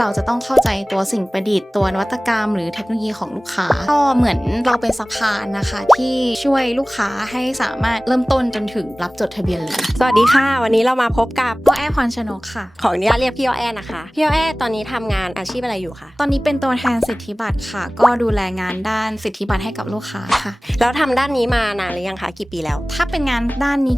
เราจะต้องเข้าใจตัวสิ่งประดิษฐ์ตัวนวัตกรรม หรือเทคโนโลยีของลูกค้า ก็เหมือนเราเป็นสะพานนะคะ ที่ช่วยลูกค้าให้สามารถเริ่มต้นจนถึงรับจดทะเบียนเลย สวัสดีค่ะ วันนี้เรามาพบกับก็แอร์พรชนกค่ะ ขออนุญาตเรียกพี่อ้อแอนะคะพี่อ้อแอตอนนี้ทำงานอาชีพอะไรอยู่คะตอนนี้เป็นตัวแทนสิทธิบัตรค่ะ ก็ดูแลงานด้านสิทธิบัตรให้กับลูกค้าค่ะ แล้วทำด้านนี้มานานหรือยังคะกี่ปีแล้ว ถ้าเป็นงานด้านนี้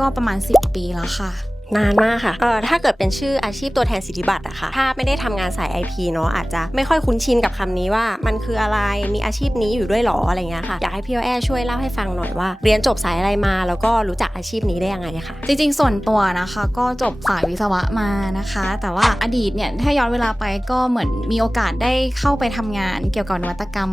ก็ประมาณ 10 ปีแล้วค่ะ นานมากค่ะเออถ้าเกิดเป็นชื่ออาชีพตัวแทนสิทธิบัตรอะค่ะ ถ้าไม่ได้ทำงานสาย IP เนาะอาจจะไม่ค่อยคุ้นชินกับคำนี้ว่ามันคืออะไรมีอาชีพนี้อยู่ด้วยหรออะไรเงี้ยค่ะอยากให้พี่อ้อแอช่วยเล่าให้ฟังหน่อยว่า เรียนจบสายอะไรมา แล้วก็รู้จักอาชีพนี้ได้ยังไงค่ะจริงๆ ส่วนตัวนะคะ ก็จบสายวิศวะมานะคะ แต่ว่าอดีตเนี่ยถ้าย้อนเวลาไปก็เหมือนมีโอกาสได้เข้าไปทำงานเกี่ยวกับนวัตกรรม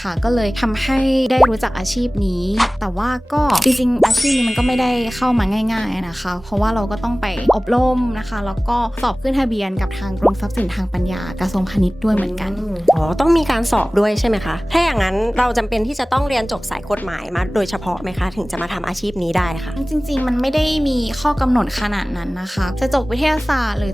ค่ะ ก็เลยทำให้ได้รู้จักอาชีพนี้ แต่ว่าก็จริงๆอาชีพนี้มันก็ไม่ได้เข้ามาง่าย ๆนะคะ เพราะว่าเราก็ต้องไปอบรมนะคะ แล้วก็สอบขึ้นทะเบียนกับทางกรมทรัพย์สินทางปัญญากระทรวงพาณิชย์ด้วยเหมือนกัน อ๋อ ต้องมีการสอบด้วยใช่ไหมคะ ถ้าอย่างนั้นเราจำเป็นที่จะต้องเรียนจบสายกฎหมายมาโดยเฉพาะไหมคะ ถึงจะมาทำอาชีพนี้ได้ค่ะจริง ๆ มันไม่ได้มีข้อกำหนดขนาดนั้นนะคะ จะจบวิทยาศาสตร์หรือ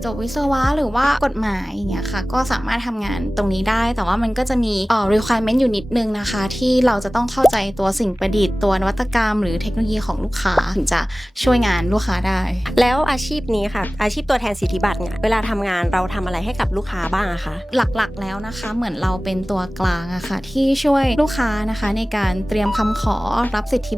จบวิศวะหรือว่ากฎหมายอย่างเงี้ยค่ะ ก็สามารถทำงานตรงนี้ได้ แต่ว่ามันก็จะมีเอ่อ requirement อยู่นิดนึงนะคะ ที่เราจะต้องเข้าใจตัวสิ่งประดิษฐ์ตัวนวัตกรรม หรือเทคโนโลยีของลูกค้าถึงจะช่วยงานลูกค้าได้ แล้วอาชีพนี้ค่ะ อาชีพตัวแทนสิทธิบัตรเนี่ยเวลาทำงานเราทำอะไรให้กับลูกค้าบ้างอะคะหลักๆแล้วนะคะ เหมือนเราเป็นตัวกลางอะค่ะ ที่ช่วยลูกค้านะคะ ในการเตรียมคำขอรับสิทธิ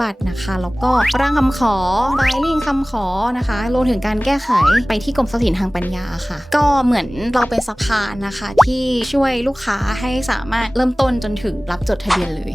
บัตรนะคะ แล้วก็ร่างคำขอไฟลิ่งคำขอนะคะรวมถึงการแก้ไขไปที่กรมทรัพย์สินทางปัญญาค่ะ ก็เหมือนเราเป็นสะพานนะคะ ที่ช่วยลูกค้าให้สามารถเริ่มต้นจนถึงรับจดทะเบียนเลย